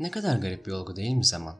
Ne kadar garip bir olgu değil mi zaman?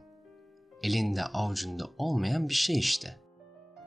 Elinde avucunda olmayan bir şey işte.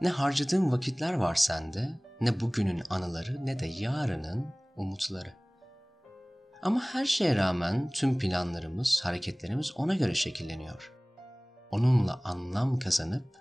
Ne harcadığın vakitler var sende, ne bugünün anıları ne de yarının umutları. Ama her şeye rağmen tüm planlarımız, hareketlerimiz ona göre şekilleniyor. Onunla anlam kazanıp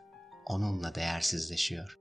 onunla değersizleşiyor.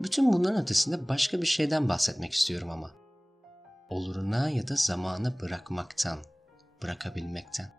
Bütün bunların ötesinde başka bir şeyden bahsetmek istiyorum ama. Oluruna ya da zamanı bırakmaktan, bırakabilmekten.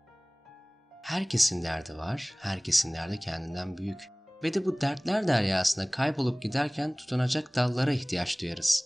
Herkesin derdi var, herkesin derdi kendinden büyük. Ve de bu dertler deryasında kaybolup giderken tutunacak dallara ihtiyaç duyarız.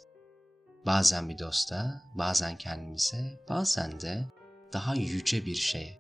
Bazen bir dosta, bazen kendimize, bazen de daha yüce bir şeye.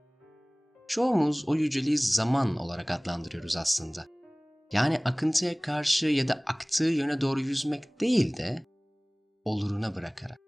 Çoğumuz o yüceliği zaman olarak adlandırıyoruz aslında. Yani akıntıya karşı ya da aktığı yöne doğru yüzmek değil de oluruna bırakarak.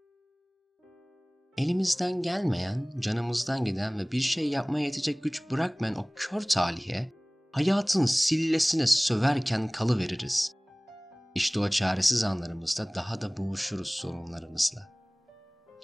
Elimizden gelmeyen, canımızdan giden ve bir şey yapmaya yetecek güç bırakmayan o kör talihe, hayatın sillesine söverken kalı veririz. İşte o çaresiz anlarımızda daha da boğuşuruz sorunlarımızla.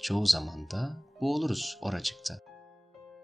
Çoğu zaman da boğuluruz oracıkta.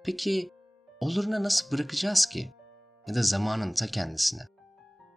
Peki oluruna nasıl bırakacağız ki? Ya da zamanın ta kendisine.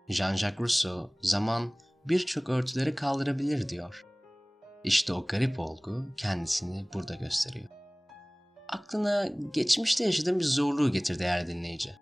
Jean-Jacques Rousseau zaman birçok örtüleri kaldırabilir diyor. İşte o garip olgu kendisini burada gösteriyor. Aklına geçmişte yaşadığın bir zorluğu getir değerli dinleyici.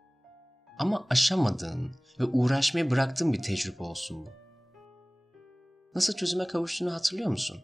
Ama aşamadığın ve uğraşmayı bıraktığın bir tecrübe olsun bu. Nasıl çözüme kavuştuğunu hatırlıyor musun?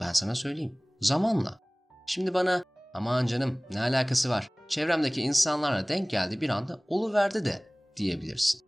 Ben sana söyleyeyim. Zamanla. Şimdi bana aman canım ne alakası var çevremdeki insanlarla denk geldi bir anda oluverdi de diyebilirsin.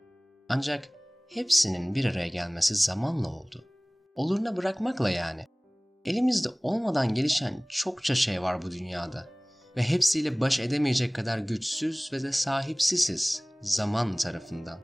Ancak hepsinin bir araya gelmesi zamanla oldu. Oluruna bırakmakla yani. Elimizde olmadan gelişen çokça şey var bu dünyada ve hepsiyle baş edemeyecek kadar güçsüz ve de sahipsiziz zaman tarafından.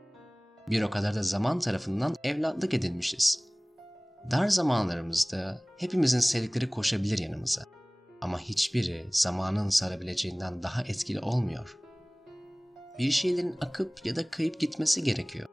Bir o kadar da zaman tarafından evlatlık edilmişiz. Dar zamanlarımızda hepimizin sevdikleri koşabilir yanımıza. Ama hiçbiri zamanın sarabileceğinden daha etkili olmuyor. Bir şeylerin akıp ya da kayıp gitmesi gerekiyor.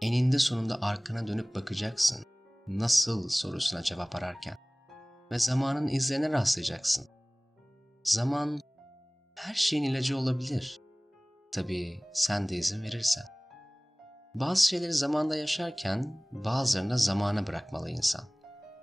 Eninde sonunda arkana dönüp bakacaksın. Nasıl sorusuna cevap ararken. Ve zamanın izlerine rastlayacaksın. Zaman her şeyin ilacı olabilir. Tabii sen de izin verirsen. Bazı şeyleri zamanda yaşarken bazılarını zamana bırakmalı insan.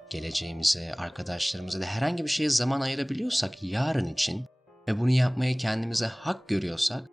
Geleceğimize, arkadaşlarımıza da herhangi bir şeye zaman ayırabiliyorsak yarın için ve bunu yapmayı kendimize hak görüyorsak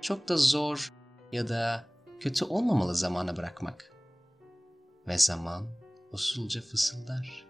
çok da zor ya da kötü olmamalı zamana bırakmak. Ve zaman usulca fısıldar.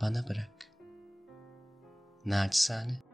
Bana bırak. Naçizane